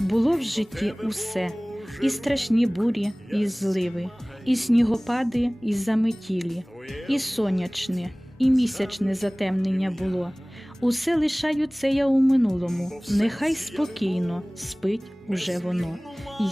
Було в житті усе, і страшні бурі, і зливи, і снігопади, і заметілі, і сонячне, і місячне затемнення було. Усе лишаю це я у минулому, нехай спокійно спить уже воно.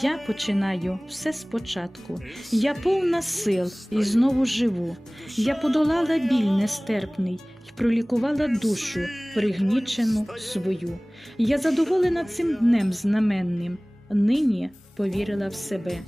Я починаю все спочатку. Я повна сил і знову живу. Я подолала біль нестерпний і пролікувала душу пригнічену свою. Я задоволена цим днем знаменним. Нині повірила в себе.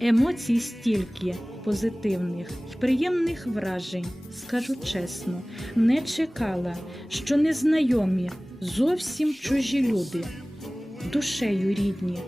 Емоцій стільки позитивних і приємних вражень, скажу чесно, не чекала, що незнайомі, зовсім чужі люди, душею рідні,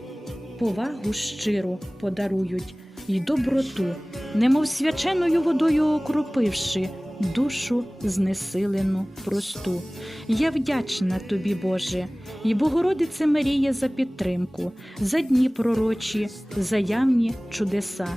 повагу щиру подарують і доброту, немов свяченою водою окропивши душу знесилену просту. Я вдячна тобі, Боже, і Богородице Марія за підтримку, за дні пророчі, за явні чудеса.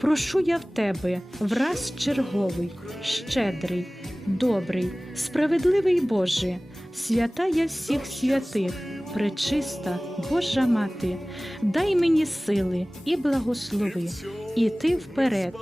Прошу я в тебе враз черговий, щедрий, добрий, справедливий Боже, свята я всіх святих, пречиста Божа мати, дай мені сили і благослови, іти вперед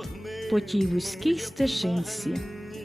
по тій вузькій стежинці,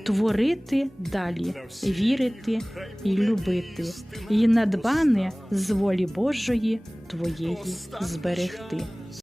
творити далі, вірити і любити, і надбане з волі Божої твоєї зберегти.